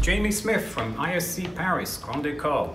Jamie Smith from ISC Paris, Grande École.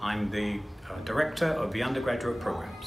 I'm the uh, Director of the undergraduate programs.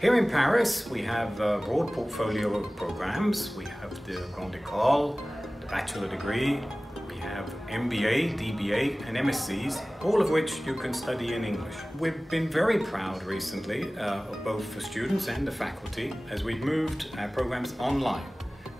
Here in Paris, we have a broad portfolio of programs. We have the Grande École, the bachelor degree, we have MBA, DBA, and MSCs, all of which you can study in English. We've been very proud recently, uh, both for students and the faculty, as we've moved our programs online.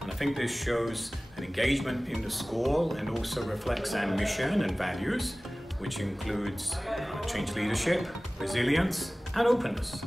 And I think this shows an engagement in the school and also reflects our mission and values, which includes uh, change leadership, resilience, and openness.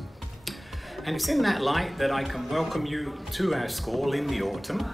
And it's in that light that I can welcome you to our school in the autumn.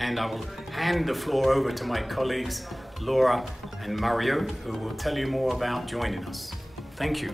And I will hand the floor over to my colleagues, Laura and Mario, who will tell you more about joining us. Thank you.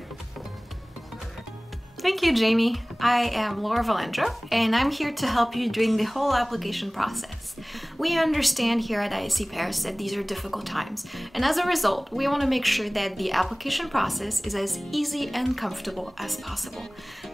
Thank you, Jamie. I am Laura Valendra, and I'm here to help you during the whole application process. We understand here at ISC Paris that these are difficult times, and as a result, we want to make sure that the application process is as easy and comfortable as possible.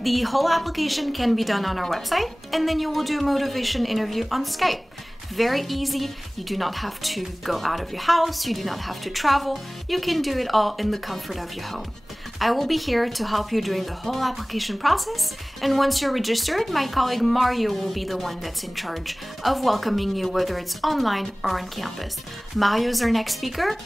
The whole application can be done on our website, and then you will do a motivation interview on Skype. Very easy, you do not have to go out of your house, you do not have to travel, you can do it all in the comfort of your home. I will be here to help you during the whole application process, and once you're registered, my colleague Mario will be the one that's in charge of welcoming you whether it's online or on campus. Mario's our next speaker.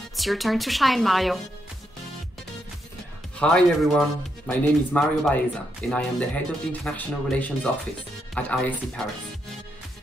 It's your turn to shine, Mario. Hi everyone, my name is Mario Baeza and I am the head of the International Relations Office at ISC Paris.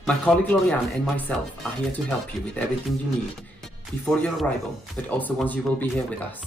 My colleague Lorian and myself are here to help you with everything you need before your arrival, but also once you will be here with us.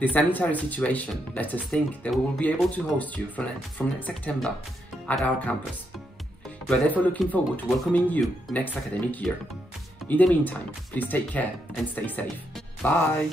The sanitary situation lets us think that we will be able to host you from, from next September at our campus. We are therefore looking forward to welcoming you next academic year. In the meantime, please take care and stay safe. Bye!